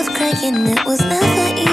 was cracking, it was never easy.